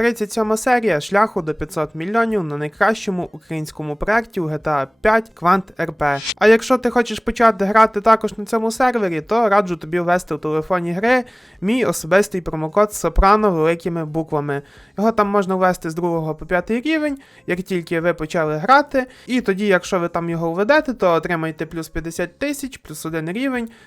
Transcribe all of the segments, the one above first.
37 серія шляху до 500 мільйонів на найкращому українському проекті у GTA 5 Quant RP. А якщо ти хочеш почати грати також на цьому сервері, то раджу тобі ввести в телефоні гри мій особистий промокод Сопрано великими буквами. Його там можна ввести з 2 по 5 рівень, як тільки ви почали грати. І тоді, якщо ви там його введете, то отримаєте плюс 50 тисяч, плюс 1 рівень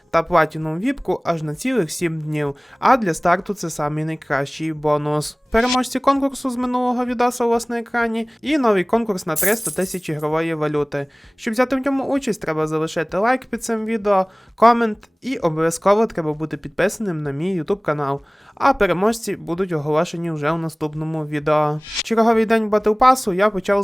та платіну віпку аж на цілих 7 днів. А для старту це самий найкращий бонус. Переможці конкурсу з минулого відоса у вас на екрані, і новий конкурс на 300 тисяч ігрової валюти. Щоб взяти в ньому участь, треба залишити лайк під цим відео, комент і обов'язково треба бути підписаним на мій YouTube канал. А переможці будуть оголошені вже у наступному відео. Черговий день Battle Pass я почав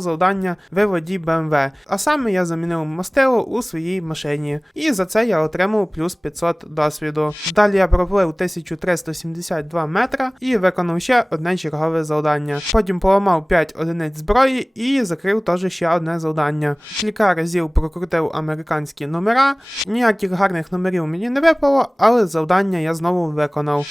завдання виводі BMW, а саме я замінив мастило у своїй машині. І за це я отримав плюс 500 досвіду. Далі я проплив 1372 метра і виконав ще одне чергове завдання. Потім поламав 5 одиниць зброї і закрив теж ще одне завдання. Кілька разів прокрутив американські номера. Ніяких гарних номерів мені не випало, але завдання я знову виконав.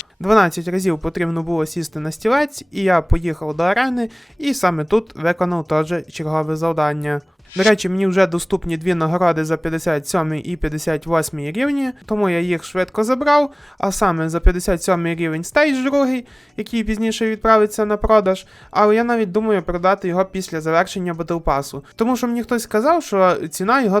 12 разів потрібно було сісти на стілець, і я поїхав до арени, і саме тут виконав теж чергове завдання. До речі, мені вже доступні дві нагороди за 57 і 58 рівні, тому я їх швидко забрав, а саме за 57 рівень стейдж другий, який пізніше відправиться на продаж, але я навіть думаю продати його після завершення Pass. Тому що мені хтось сказав, що ціна його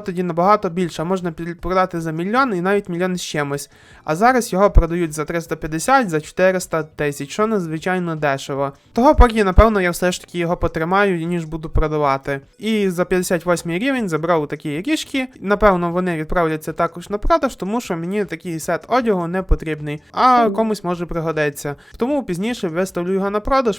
тоді набагато більша, можна продати за мільйон і навіть мільйон з чимось. А зараз його продають за 350, за 400 тисяч, що надзвичайно дешево. Того поки, напевно, я все ж таки його потримаю, ніж буду продавати. І за 58 рівень забрав такі ріжки. Напевно, вони відправляться також на продаж, тому що мені такий сет одягу не потрібний, а комусь може пригодиться. Тому пізніше виставлю його на продаж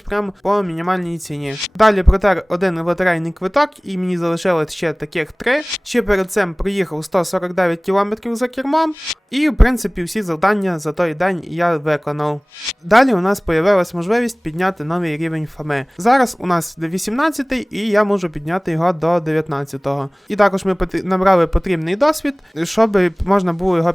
прямо по мінімальній ціні. Далі протер один лотерейний квиток, і мені залишилось ще таких три. Ще перед цим проїхав 149 км за кермом. І, в принципі, всі завдання за той день я виконав. Далі у нас появилась можливість підняти новий рівень фами. Зараз у нас 18 і я можу підняти його до 19-го. І також ми набрали потрібний досвід, щоб можна було його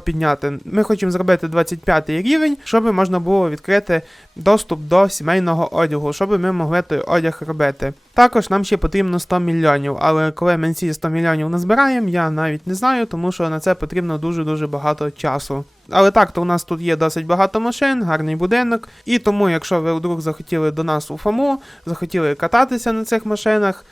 підняти. Ми хочемо зробити 25 рівень, щоб можна було відкрити доступ до сімейного одягу, щоб ми могли той одяг робити. Також нам ще потрібно 100 мільйонів, але коли ми ці 100 мільйонів назбираємо, я навіть не знаю, тому що на це потрібно дуже-дуже багато часу. Але так, то у нас тут є досить багато машин, гарний будинок. І тому, якщо ви вдруг захотіли до нас у ФАМу, захотіли кататися на цих машинах,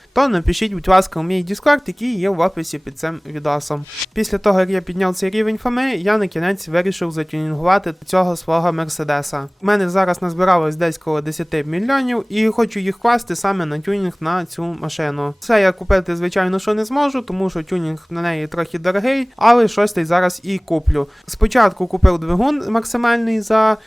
то напишіть, будь ласка, у мій Discord, який є в описі під цим відосом. Після того, як я підняв цей рівень фами, я на кінець вирішив затюнінгувати цього свого мерседеса. У мене зараз назбиралось десь коло 10 мільйонів, і хочу їх класти саме на тюнінг на цю машину. Це я купити, звичайно, що не зможу, тому що тюнінг на неї трохи дорогий, але щось та зараз і куплю. Спочатку купив двигун максимальний за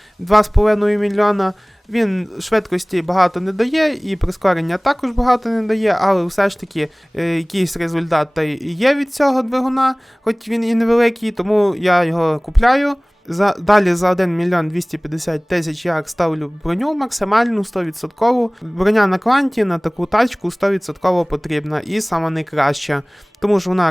2,5 мільйона. Він швидкості багато не дає, і прискорення також багато не дає, але все ж таки е, якийсь результат та є від цього двигуна, хоч він і невеликий, тому я його купляю. За, далі за 1 мільйон 250 тисяч я ставлю броню максимальну 100%. Броня на кванті на таку тачку 100% потрібна і сама найкраща. Тому що вона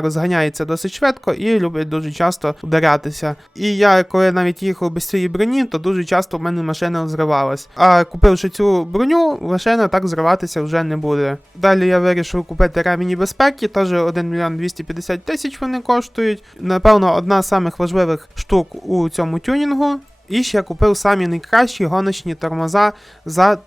розганяється досить швидко і любить дуже часто ударятися. І я, коли навіть їхав без цієї броні, то дуже часто в мене машина зривалась. А купивши цю броню, машина так зриватися вже не буде. Далі я вирішив купити ремені безпеки, теж 1 мільйон 250 тисяч вони коштують. Напевно, одна з самих важливих штук у цьому тюнінгу. І ще купив самі найкращі гоночні тормоза за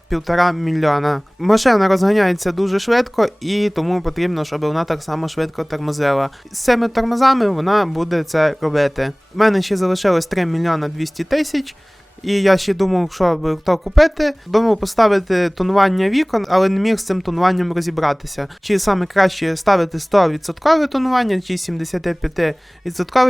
півтора мільйона. Машина розганяється дуже швидко, і тому потрібно, щоб вона так само швидко тормозила. З цими тормозами вона буде це робити. У мене ще залишилось 3 мільйона 200 тисяч. І я ще думав, що би хто купити. Думав поставити тонування вікон, але не міг з цим тонуванням розібратися. Чи саме краще ставити 100% тонування, чи 75%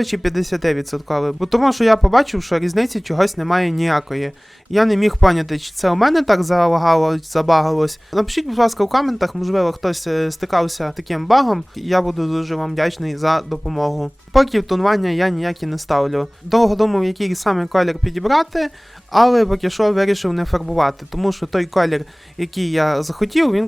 чи 50%. Бо тому що я побачив, що різниці чогось немає ніякої. Я не міг поняти, чи це у мене так залагало, забагалось. Напишіть, будь ласка, у коментах, можливо, хтось е, стикався з таким багом. Я буду дуже вам вдячний за допомогу. Поки тонування я ніякі не ставлю. Довго думав, який саме колір підібрати. Але поки що вирішив не фарбувати, тому що той колір, який я захотів, він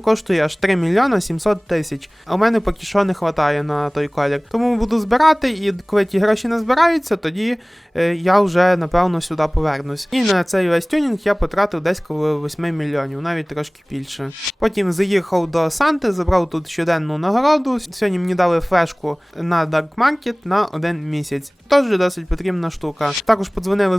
коштує аж 3 мільйона 700 тисяч. А в мене поки що не вистачає на той колір. Тому буду збирати, і коли ті гроші не збираються, тоді е, я вже напевно сюди повернусь. І на цей весь тюнінг я потратив десь коло 8 мільйонів, навіть трошки більше. Потім заїхав до Санти, забрав тут щоденну нагороду. Сьогодні мені дали флешку на Dark Market на один місяць. Тож досить потрібна штука. Також подзвонили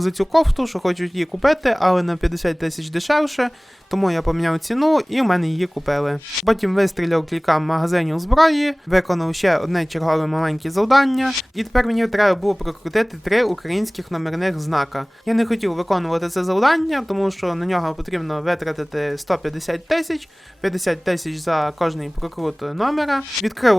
за цю кофту, що хочуть її купити, але на 50 тисяч дешевше. Тому я поміняв ціну і в мене її купили. Потім вистріляв кілька магазинів зброї, виконав ще одне чергове маленьке завдання, і тепер мені треба було прокрутити три українських номерних знака. Я не хотів виконувати це завдання, тому що на нього потрібно витратити 150 тисяч, 50 тисяч за кожний прокрут номера. Відкрив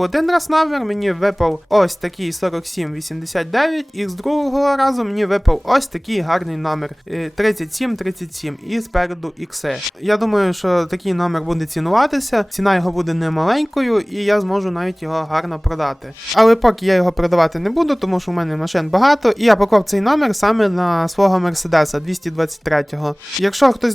один раз номер, мені випав ось такий 4789, і з другого разу мені випав ось такий гарний номер е, 3737 і спереду ікси. Я думаю, що такий номер буде цінуватися, ціна його буде не маленькою, і я зможу навіть його гарно продати. Але поки я його продавати не буду, тому що в мене машин багато, і я поклав цей номер саме на свого Мерседеса 223-го. Якщо хтось,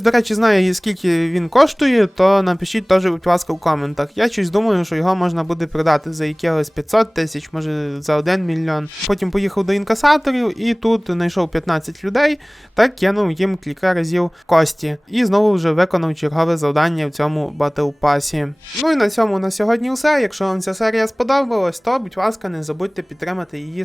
до речі, знає, скільки він коштує, то напишіть теж, будь ласка, в коментах. Я щось думаю, що його можна буде продати за якихось 500 тисяч, може за 1 мільйон. Потім поїхав до інкасаторів і тут знайшов 15 людей та кинув їм кілька разів кості. І знову вже виконав чергове завдання в цьому батл пасі. Ну і на цьому на сьогодні все. Якщо вам ця серія сподобалась, то будь ласка, не забудьте підтримати її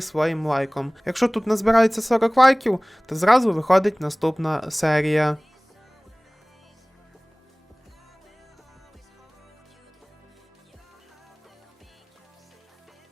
своїм лайком. Якщо тут назбирається 40 лайків, то зразу виходить наступна серія.